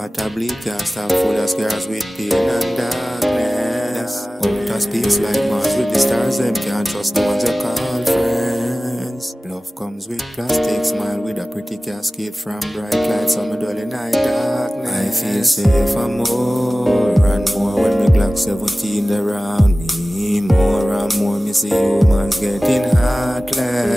heart a bleed, can't stop full of scars with pain and darkness. Out of space like Mars with the stars, them can't trust the ones you call friends. Love comes with plastic, smile with a pretty casket from bright lights, me dwell in night darkness. I feel safe and more and more when me Glock 17 around me. More and more me see humans getting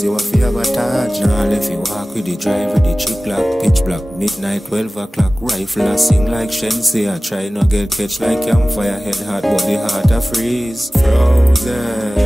heartless. You a fear a touch. Now if you walk with the drive with the chip lock, pitch black, midnight 12 o'clock, rifle a sing like Shenseea. I try not get catch like campfire, head hot, the heart a freeze. Frozen,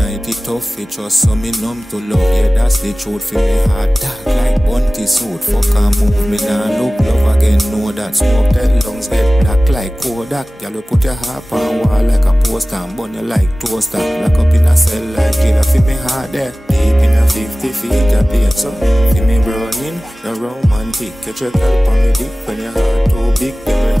it tough, it so me numb to love. Yeah, that's the truth for me heart dark like bunty suit. Fuck and move me now look love again. Know that smoke that lungs get black like Kodak. Girl, you put your heart on wall like a poster and burn you like toaster. Lock up in a cell like jail. Feel me heart there. Deep in a 50 feet pain. So feel me burning, no romantic. Catch your girl on me dick when your heart too big. Then we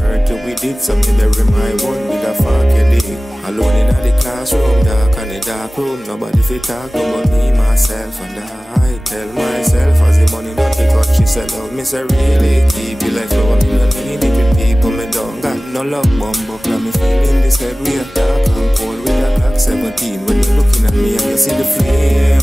hurt you with it. So me bury my one with a fuck you dick. Alone in the classroom, dark and the dark room. Nobody fit talk about me, myself and I. Tell myself as the money not because she said love me say really keep it like flow. Me no need it people me don't got no love bumbo. Now me feeling this head we dark and cold with a Glock 17. When you looking at me and you see the flames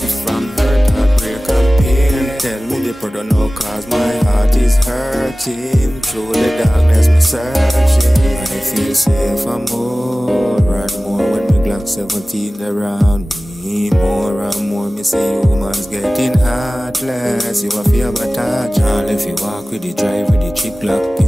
Product no cause my heart is hurting. Through the darkness me searching. And I feel safe and more and more when me Glock 17 around me. More and more me see humans getting heartless. You a fear a touch. All if you walk with the drive with the black, midnight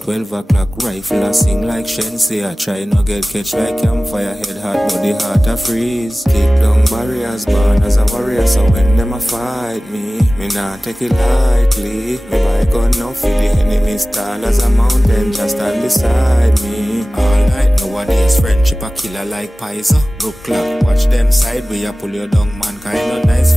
12 o'clock, rifle a sing like Shenseea. I try not get catch like campfire, head hot, but the heart a freeze. Kick down barriers, born as a warrior, so when them a fight me, me not take it lightly. Me buy gun now for the enemies tall as a mountain, just stand beside me. All night nowadays, friendship a killer like Pisa. Brook clock, watch them side where you pull your down, man. Kind of nice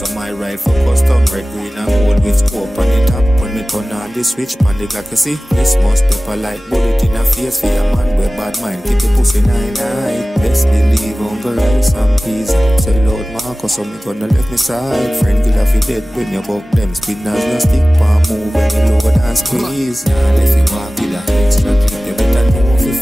So my rifle custom red, green and gold with scope on the top. When me turn on the switch, pan the Glock, you see. Christmas pepper like bullet in a face for your man with bad mind. Keep the pussy nine night. Best believe hunger rice and peas. Sell out Marcus, so me gonna left me side. Friend killer fi dead when you buck them. Spinners no stick palm move when you load and squeeze. Now if you walk with a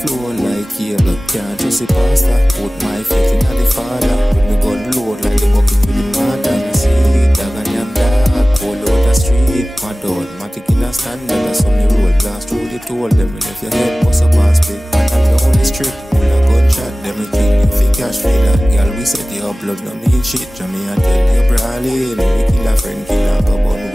flow like yellow. Can't trust the pastor. Put my faith in the father. When me gun load like the bucket with the. Me see dog and yam dark. Cold out the street. My dog, matic in a standard. That's on the road. Blast through the toll. Them me left your head bust up and split. I'm the only strip. Pull a gunshot. Them me kill you fi cash free that. Girl, we set you up. Blood no mean shit. Jamie and tell you brawling. We kill a friend. Kill a go bun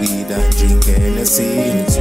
weed and drink Hennessy.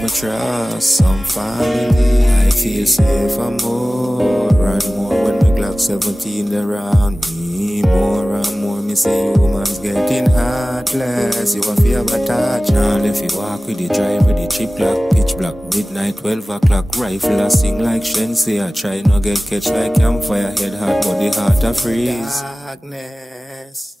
Even trust some family. I feel safe and more and more when me Glock 17 around me. More and more me see humans getting heartless. You a fear a touch. Now if you walk with the drive with the chip lock, pitch black, midnight 12 o'clock, rifle a sing like Shenseea. I try not get catch like campfire, head hot, but the heart a freeze. Darkness.